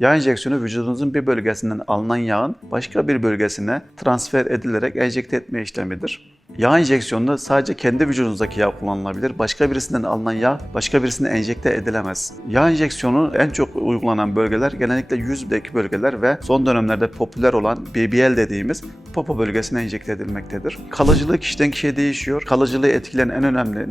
Yağ enjeksiyonu vücudunuzun bir bölgesinden alınan yağın başka bir bölgesine transfer edilerek enjekte etme işlemidir. Yağ enjeksiyonunda sadece kendi vücudunuzdaki yağ kullanılabilir. Başka birisinden alınan yağ başka birisine enjekte edilemez. Yağ enjeksiyonu en çok uygulanan bölgeler genellikle yüzdeki bölgeler ve son dönemlerde popüler olan BBL dediğimiz popo bölgesine enjekte edilmektedir. Kalıcılığı kişiden kişiye değişiyor. Kalıcılığı etkileyen en önemli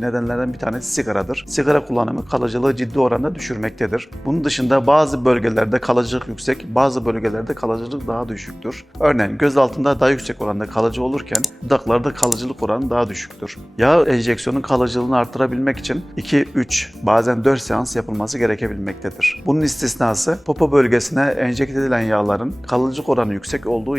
nedenlerden bir tanesi sigaradır. Sigara kullanımı kalıcılığı ciddi oranda düşürmektedir. Bunun dışında bazı bölgelerde kalıcılık yüksek, bazı bölgelerde kalıcılık daha düşüktür. Örneğin göz altında daha yüksek oranda kalıcı olurken dudaklarda kalıcılık oranı daha düşüktür. Yağ enjeksiyonun kalıcılığını artırabilmek için 2, 3, bazen 4 seans yapılması gerekebilmektedir. Bunun istisnası popo bölgesine enjekte edilen yağların kalıcılık oranı yüksek olduğu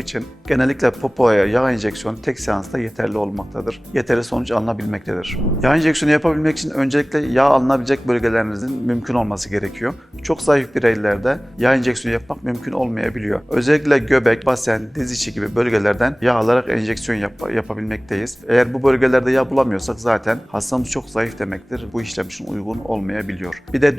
için genellikle popoya yağ enjeksiyonu tek seansta yeterli olmaktadır. Yeterli sonuç alınabilmektedir. Yağ enjeksiyonu yapabilmek için öncelikle yağ alınabilecek bölgelerinizin mümkün olması gerekiyor. Çok zayıf bireylerde yağ enjeksiyonu yapmak mümkün olmayabiliyor. Özellikle göbek, basen, diz içi gibi bölgelerden yağ alarak enjeksiyon yap- yapabilmekteyiz. Eğer bu bölgelerde yağ bulamıyorsak zaten hastamız çok zayıf demektir. Bu işlem için uygun olmayabiliyor. Bir de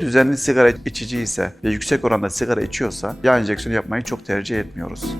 düzenli sigara içici ise ve yüksek oranda sigara içiyorsa yağ enjeksiyonu yapmayı çok tercih etmiyoruz.